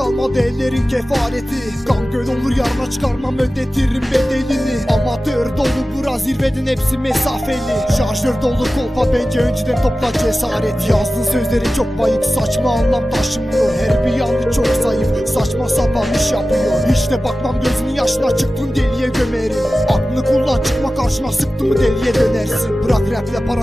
kalmadı ellerin kefareti. Kan göl olur yarına çıkarmam ödetirim bedelini. Amatör dolu bura zirveden hepsi mesafeli. Şarjör dolu kolpa bence önceden topla cesaret. Yazdığın sözleri çok bayık saçma anlam taşımıyor. Her bir yanı çok zayıf saçma sapan iş yapıyor. Hiç bakmam gözünün yaşına çıktın deliye gömerim. Aklını kullan çıkma karşına sıktı mı deliye dönersin. Bırak raple para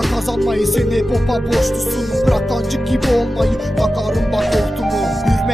kazanmayı sen hep opa borçlusun. Bırak kancık gibi olmayı bakarım bak hortumu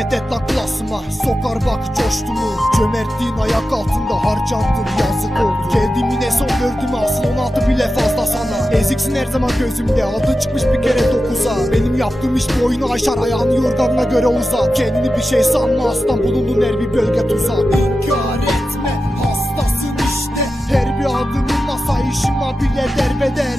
Hürmet et lan klasıma sokar bak coştumu. Cömertliğin ayak altında harcandın yazık oldu. Geldim yine son gördüm asıl 16 bile fazla sana. Eziksin her zaman gözümde adın çıkmış bir kere dokuza. Benim yaptığım iş boyunu aşar ayağını yorganına göre uzat Kendini bir şey sanma aslan bulundun her bir bölge tuzak İnkar etme hastasın işte. Her bir adımın asayişime bile derbeder.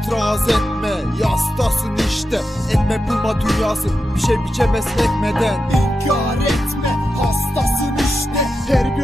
İtiraz etme yastasın işte Etme bulma dünyası. Bir şey biçemez ekmeden. İnkar etme hastasın işte. Her bir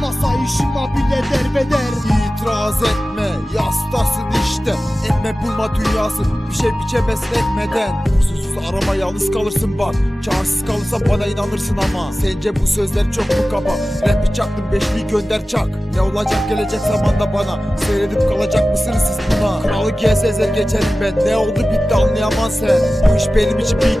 adımın asayişime bile derbeder. İtiraz etme yastasın işte. Etme bulma dünyası bir şey biçemez ekmeden Kusursuz arama yalnız kalırsın bak. Çarsız kalırsan bana inanırsın ama. Sence bu sözler çok mu kaba? Rapi çaktım beşliği gönder çak. Ne olacak gelecek zamanda bana? Seyredip kalacak mısınız siz buna? Kralı GSZ geçerim ben. Ne oldu bitti anlayamaz sen Bu iş benim için bir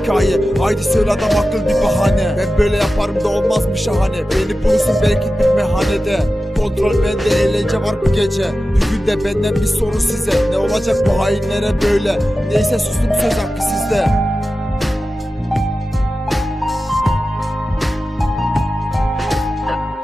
hikaye. Haydi söyle adam akıl bir bahane. Ben böyle yaparım da olmaz mı şahane. Beni bulursun belki bir meyhanede Kontrol bende eğlence var bu gece. Bir gün de benden bir soru size. Ne olacak bu hainlere böyle? Neyse sustum söz hakkı sizde.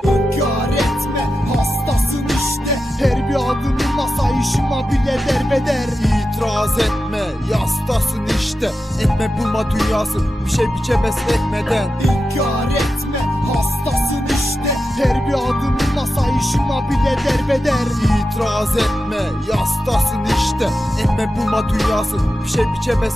İnkar etme hastasın işte. Her bir adımın asayişime bile derbeder. İtiraz etme yastasın işte. Etme bulma dünyası Bir şey biçemez ekmeden İnkar etme hastasın işte. Her bir adımın asayişime bile derbeder. İtiraz etme yastasın işte. Etme bulma dünyası Bir şey biçemez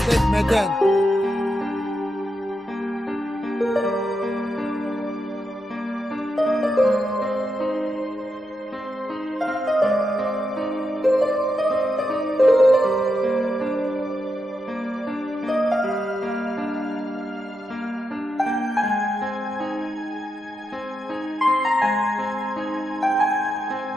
ekmeden